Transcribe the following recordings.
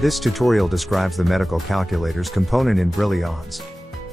This tutorial describes the medical calculators component in Brillians.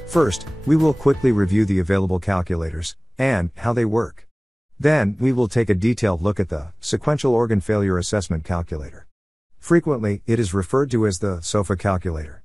First, we will quickly review the available calculators, and how they work. Then, we will take a detailed look at the Sequential Organ Failure Assessment Calculator. Frequently, it is referred to as the SOFA calculator.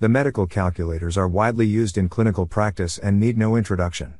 The medical calculators are widely used in clinical practice and need no introduction.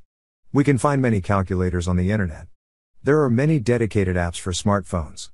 We can find many calculators on the internet. There are many dedicated apps for smartphones.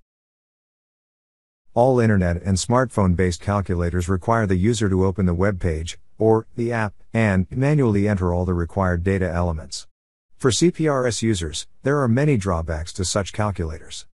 All internet and smartphone based calculators require the user to open the web page, or the app, and manually enter all the required data elements. For CPRS users, there are many drawbacks to such calculators.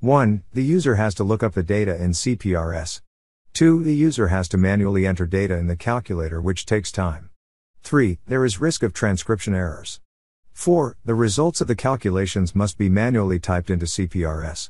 1. The user has to look up the data in CPRS. 2. The user has to manually enter data in the calculator, which takes time. 3. There is risk of transcription errors. 4. The results of the calculations must be manually typed into CPRS.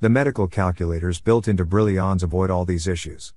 The medical calculators built into Brillians avoid all these issues.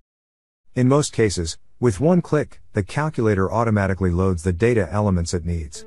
In most cases, with one click, the calculator automatically loads the data elements it needs.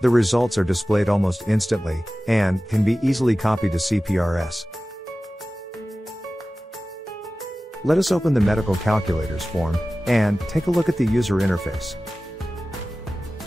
The results are displayed almost instantly, and can be easily copied to CPRS. Let us open the medical calculators form, and take a look at the user interface.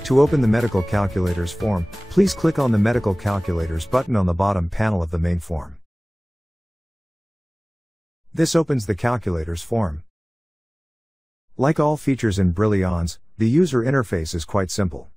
To open the medical calculators form, please click on the medical calculators button on the bottom panel of the main form. This opens the calculators form. Like all features in Brillians, the user interface is quite simple.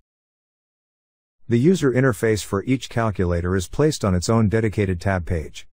The user interface for each calculator is placed on its own dedicated tab page.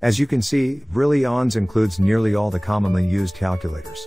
As you can see, Brillians includes nearly all the commonly used calculators.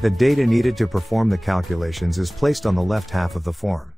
The data needed to perform the calculations is placed on the left half of the form.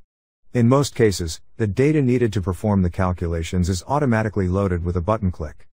In most cases, the data needed to perform the calculations is automatically loaded with a button click.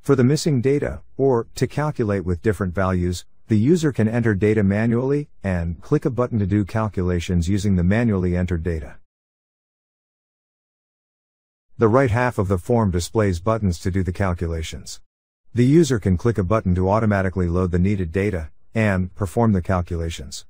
For the missing data, or to calculate with different values, the user can enter data manually and click a button to do calculations using the manually entered data. The right half of the form displays buttons to do the calculations. The user can click a button to automatically load the needed data, and perform the calculations.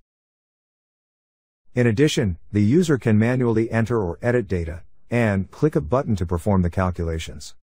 In addition, the user can manually enter or edit data, and click a button to perform the calculations.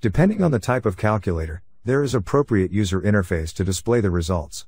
Depending on the type of calculator, there is appropriate user interface to display the results.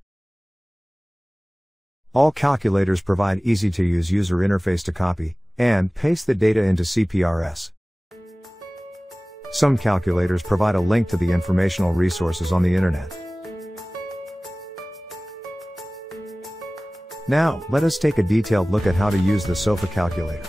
All calculators provide easy to use user interface to copy and paste the data into CPRS. Some calculators provide a link to the informational resources on the internet. Now, let us take a detailed look at how to use the SOFA calculator.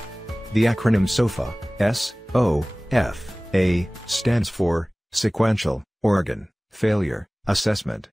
The acronym SOFA, S O F A, stands for Sequential Organ Failure Assessment.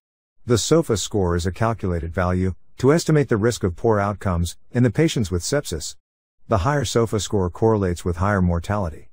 The SOFA score is a calculated value to estimate the risk of poor outcomes in the patients with sepsis. The higher SOFA score correlates with higher mortality.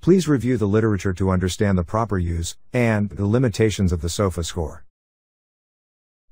Please review the literature to understand the proper use and the limitations of the SOFA score.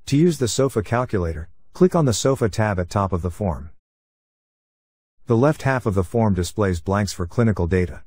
To use the SOFA calculator, Click on the SOFA tab at top of the form. The left half of the form displays blanks for clinical data.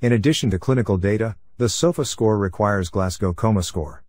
In addition to clinical data, the SOFA score requires Glasgow Coma score.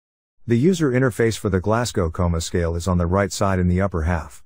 The user interface for the Glasgow Coma scale is on the right side in the upper half.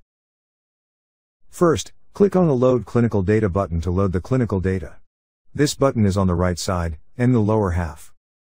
First, click on the Load Clinical Data button to load the clinical data. This button is on the right side, and the lower half.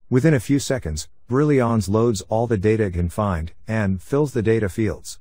Within a few seconds, Brillians loads all the data it can find and fills the data fields.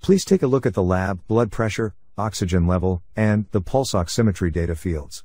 Please take a look at the lab, blood pressure, oxygen level, and the pulse oximetry data fields.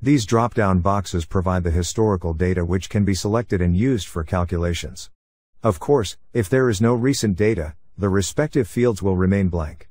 These drop-down boxes provide the historical data which can be selected and used for calculations. Of course, if there is no recent data, the respective fields will remain blank.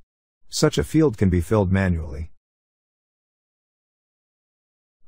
Such a field can be filled manually.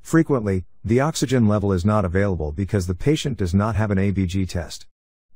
Frequently, the oxygen level is not available because the patient does not have an ABG test.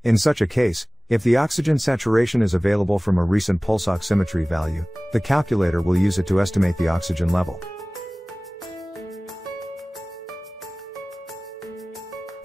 In such a case, if the oxygen saturation is available from a recent pulse oximetry value, the calculator will use it to estimate the oxygen level.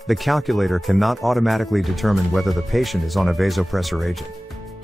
The calculator cannot automatically determine whether the patient is on a vasopressor agent.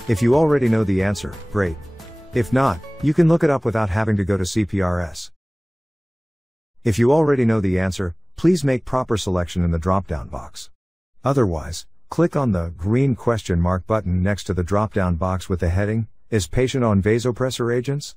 If you already know the answer, great. If not, you can look it up without having to go to CPRS. If you already know the answer, please make proper selection in the drop-down box. Otherwise, click on the green question mark button next to the drop-down box with the heading, Is patient on vasopressor agents?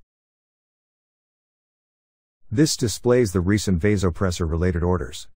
This displays the recent vasopressor related orders.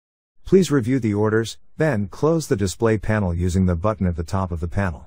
Please review the orders, then close the display panel using the button at the top of the panel.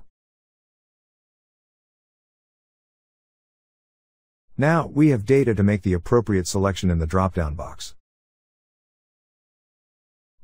Now, we have data to make the appropriate selection in the drop-down box.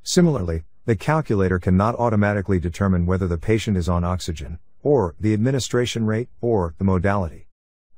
Similarly, the calculator cannot automatically determine whether the patient is on oxygen, or the administration rate, or the modality.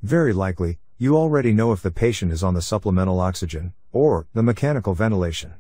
Very likely, you already know if the patient is on the supplemental oxygen, or the mechanical ventilation.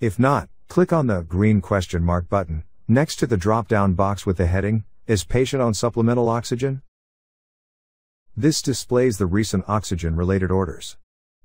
If not, click on the green question mark button next to the drop down box with the heading, Is patient on supplemental oxygen? This displays the recent oxygen related orders.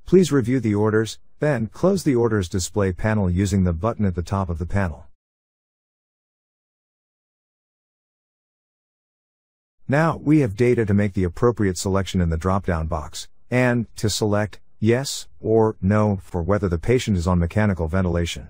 Please review the orders, then close the orders display panel using the button at the top of the panel. Now, we have data to make the appropriate selection in the drop-down box, and to select yes or no for whether the patient is on mechanical ventilation.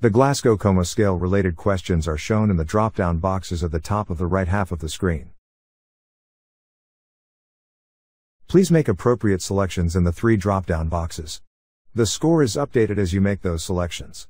The Glasgow Coma Scale related questions are shown in the drop-down boxes at the top of the right half of the screen. Please make appropriate selections in the three drop-down boxes. The score is updated as you make those selections.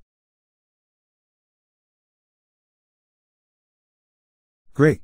Great.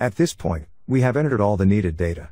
At this point, we have entered all the needed data.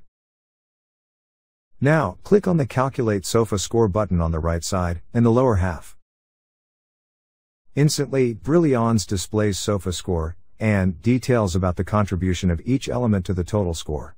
Now, click on the Calculate SOFA Score button on the right side, in the lower half. Instantly, Brillians displays SOFA score, and details about the contribution of each element to the total score.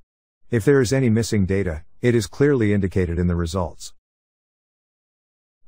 If there is any missing data, it is clearly indicated in the results.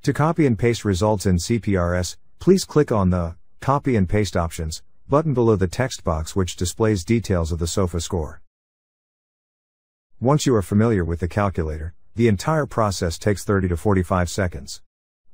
To copy and paste results in CPRS, please click on the Copy and Paste Options button below the text box which displays details of the SOFA score. Once you are familiar with the calculator, the entire process takes 30 to 45 seconds.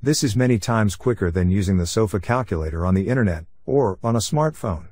This is many times quicker than using the SOFA calculator on the internet or on a smartphone.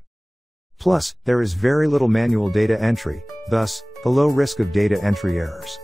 Plus, there is very little manual data entry, thus, the low risk of data entry errors.